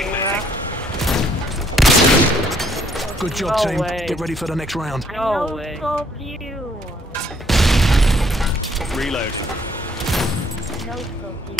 Engaging. Good job, No team. way. Get ready for the next round. No, No way. scope you. Reload. No scope you.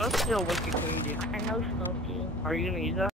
I'm still looking for you, dude. I know scope you. Are you gonna use that?